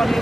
আমি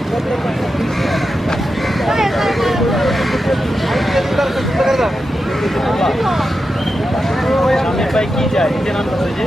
পাই কি যায় যে নাম আছে যে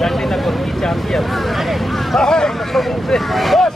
জানলি না কোন কি চাল কি আছে এই লোকগুলোতে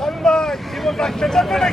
সমস্যা হয়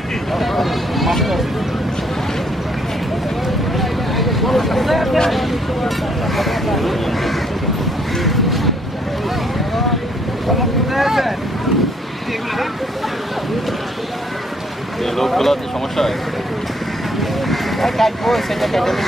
কাটবো সেটা কেটে দেবো।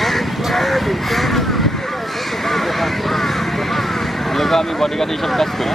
লোক আমি বডিগার্ড হিসেবে কাজ করি।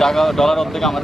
টাকা ডলার অর্ধেক আমার।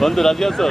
বন্ধু রাজি আছো?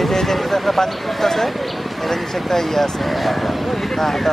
এই যে এই যে একটা পানি করতেছে এটা কিছু একটা ইয়ে আছে। না এটা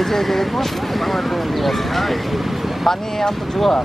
এই যে এই যে এরকম এরকম ইয়ে আছে। পানি আনতো জোয়ার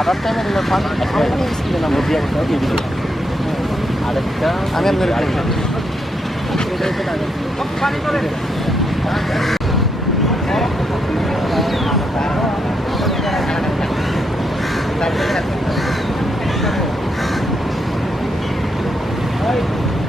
আধার টাইমে পানি ছিল না মধ্যে একটা এদিকে আরেকটা আমি আপনার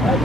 Thank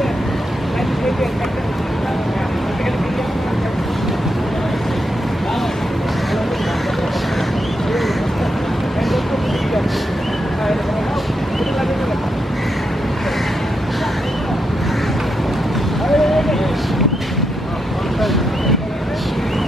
you.